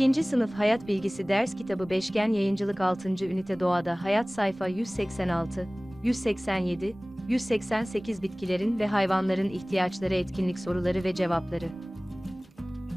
İkinci sınıf hayat bilgisi ders kitabı Beşgen Yayıncılık 6. ünite doğada hayat sayfa 186, 187, 188 bitkilerin ve hayvanların ihtiyaçları etkinlik soruları ve cevapları.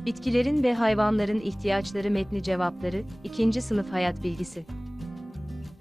Bitkilerin ve hayvanların ihtiyaçları metni cevapları, 2. sınıf hayat bilgisi.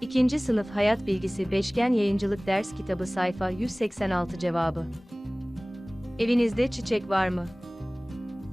2. sınıf hayat bilgisi Beşgen Yayıncılık ders kitabı sayfa 186 cevabı. Evinizde çiçek var mı?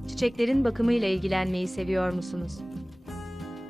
Çiçeklerin bakımıyla ilgilenmeyi seviyor musunuz?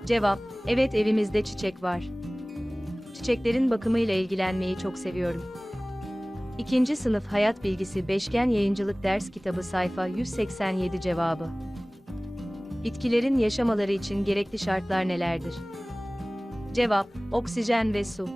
Cevap: Evet evimizde çiçek var. Çiçeklerin bakımıyla ilgilenmeyi çok seviyorum. İkinci sınıf hayat bilgisi Beşgen Yayıncılık ders kitabı sayfa 187 cevabı. Bitkilerin yaşamaları için gerekli şartlar nelerdir? Cevap: Oksijen ve su.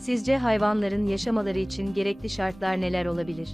Sizce hayvanların yaşamaları için gerekli şartlar neler olabilir?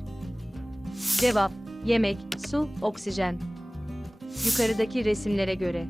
Cevap: Yemek, su, oksijen. Yukarıdaki resimlere göre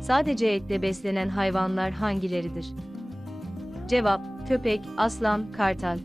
sadece etle beslenen hayvanlar hangileridir? Cevap: Köpek, aslan, kartal.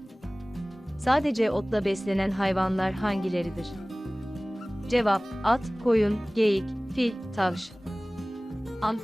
Sadece otla beslenen hayvanlar hangileridir? Cevap: At, koyun, geyik, fil, tavş. An.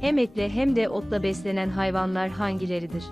Hem etle hem de otla beslenen hayvanlar hangileridir?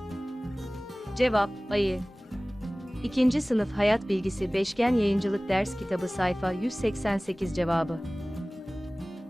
Cevap: Ayı. İkinci sınıf hayat bilgisi Beşgen Yayıncılık ders kitabı sayfa 188 cevabı.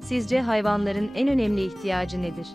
Sizce hayvanların en önemli ihtiyacı nedir?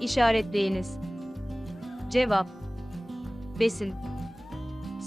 İşaretleyiniz. Cevap: Besin,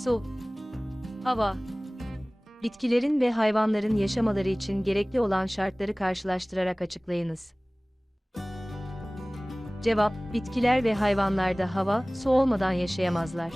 su, hava. Bitkilerin ve hayvanların yaşamaları için gerekli olan şartları karşılaştırarak açıklayınız. Cevap: Bitkiler ve hayvanlarda hava, su olmadan yaşayamazlar.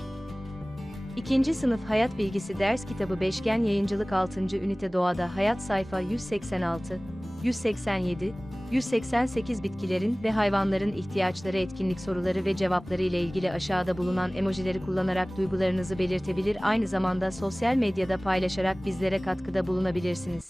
İkinci sınıf hayat bilgisi ders kitabı Beşgen Yayıncılık 6. ünite doğada hayat sayfa 186, 187, 188 bitkilerin ve hayvanların ihtiyaçları etkinlik soruları ve cevapları ile ilgili aşağıda bulunan emojileri kullanarak duygularınızı belirtebilir aynı zamanda sosyal medyada paylaşarak bizlere katkıda bulunabilirsiniz.